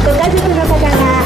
Terima kasih sudah menonton.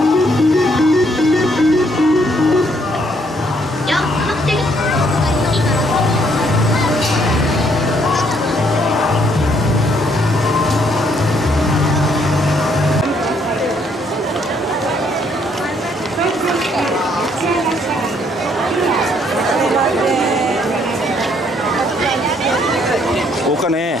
うかね